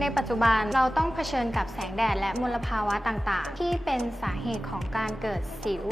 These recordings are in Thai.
ในปัจจุบันเราต้องเผชิญกับแสงแดดและมลภาวะต่างๆ ที่เป็นสาเหตุของการเกิดสิว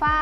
ฝ้า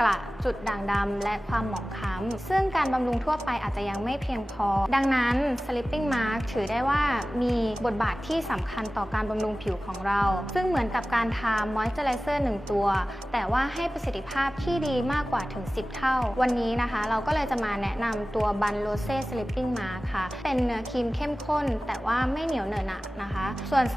กระจุดด่างดำและความหมองคล้ำ ซึ่งการบำรุงทั่วไปอาจจะยังไม่เพียงพอ ดังนั้น Sleeping Mask ถือได้ว่ามีบทบาทที่สำคัญต่อการบำรุงผิวของเรา ซึ่งเหมือนกับการทามอยเจอไรเซอร์1ตัว แต่ว่าให้ประสิทธิภาพที่ดีมากกว่าถึง 10 เท่า วันนี้นะคะ เราก็เลยจะมาแนะนำตัวบันโรเซ่ Sleeping Mask ค่ะ เป็นเนื้อครีมเข้มข้น แต่ว่าไม่เหนียวเหนอะหนะนะคะ ส่วนส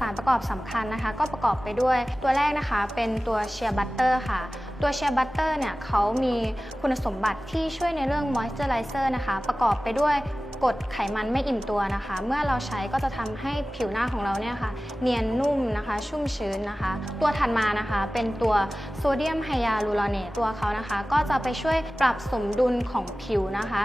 ารประกอบสำคัญนะคะ ก็ประกอบไปด้วยตัวแรกนะคะ เป็นตัวเชียร์บัตเตอร์ค่ะ ตัวเชียร์บัตเตอร์เนี่ยเขามีคุณสมบัติที่ช่วยในเรื่องมอยส์เจอไรเซอร์นะคะ ประกอบไปด้วย กดไขมันไม่อิ่มตัวนะคะ เมื่อเราใช้ก็จะทำให้ผิวหน้าของเราเนี่ยค่ะ เนียนนุ่มนะคะ ชุ่มชื้นนะคะ ตัวถัดมานะคะเป็นตัวโซเดียมไฮยาลูรอเนตตัวเขานะคะ ก็จะไปช่วยปรับสมดุลของผิวนะคะ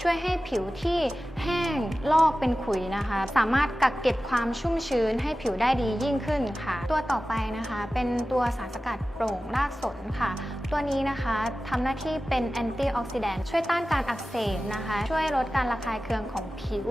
ช่วยให้ผิวที่แห้งลอกเป็นขุยนะคะ สามารถกักเก็บความชุ่มชื้นให้ผิวได้ดียิ่งขึ้นค่ะ ตัวต่อไปนะคะเป็นตัวสารสกัดโปร่งรากสนค่ะ ตัวนี้นะคะทำหน้าที่เป็นแอนตี้ออกซิแดนต์ช่วยต้านการอักเสบนะคะ ช่วยลดการระคายเคืองของผิว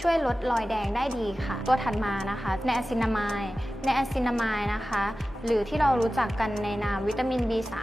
ช่วยลดรอยแดงได้ดีค่ะ ตัวถัดมานะคะในอะซินามายในอะซินามายนะคะ หรือที่เรารู้จักกันในนามวิตามิน B3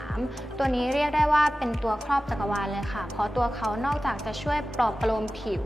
ตัวนี้เรียกได้ว่าเป็นตัวครอบจักรวาลเลยค่ะ เพราะตัวเขานอกจากจะช่วยปลอบประโลมผิว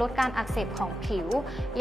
ลดการอักเสบของผิว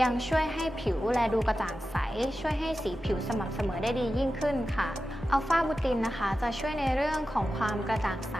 ยังช่วยให้ผิวแลดูกระจ่างใส ช่วยให้สีผิวสม่ำเสมอได้ดียิ่งขึ้นค่ะอัลฟาบูตินนะคะจะช่วยในเรื่องของความกระจ่างใส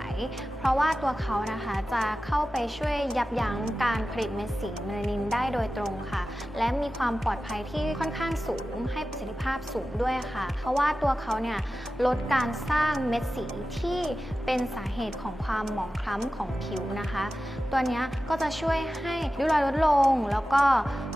เพราะว่าตัวเขานะคะจะเข้าไปช่วยยับยั้งการผลิตเม็ดสีเมลานินได้โดยตรงค่ะ และมีความปลอดภัยที่ค่อนข้างสูง ให้ประสิทธิภาพสูงด้วยค่ะ เพราะว่าตัวเขาเนี่ยลดการสร้างเม็ดสีที่เป็นสาเหตุของความหมองคล้ำของผิวนะคะ ตัวนี้ก็จะช่วยให้ริ้วรอยลดลง แล้วก็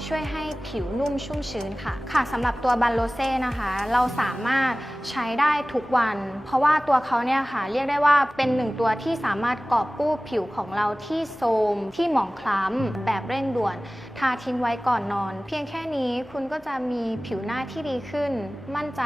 ช่วยให้ผิวนุ่มชุ่มชื้นค่ะ ค่ะสำหรับตัวบันโรเซ่นะคะ เราสามารถใช้ได้ทุกวัน เพราะว่าตัวเขาเนี่ยค่ะ เรียกได้ว่าเป็นหนึ่งตัวที่สามารถกอบกู้ผิวของเราที่โทรมที่หมองคล้ำแบบเร่งด่วน ทาทิ้งไว้ก่อนนอน เพียงแค่นี้คุณก็จะมีผิวหน้าที่ดีขึ้น มั่นใจ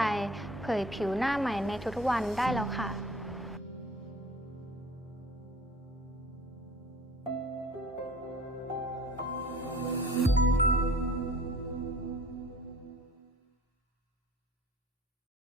เผยผิวหน้าใหม่ในทุกๆวันได้แล้วค่ะ